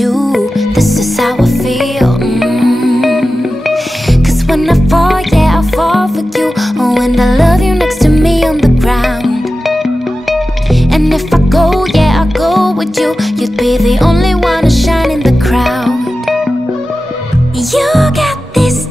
you. This is how I feel. Mm. Cause when I fall, yeah, I fall for you. Oh, I love you next to me on the ground. And if I go, yeah, I go with you. You'd be the only one to shine in the crowd. You got this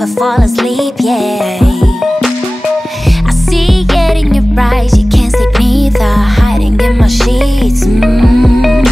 never fall asleep, yeah. I see it in your eyes, you can't sleep neither. Hiding in my sheets. Mm.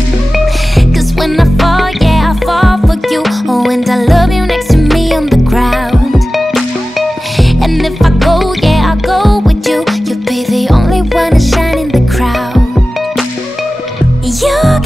Cause when I fall, yeah, I fall for you. Oh, and I love you next to me on the ground. And if I go, yeah, I go with you. You'll be the only one to shine in the crowd. You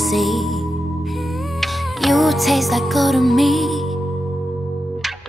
tendency. You taste like gold to me.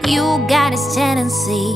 You got this tendency.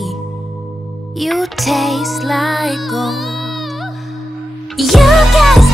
You taste like gold. You got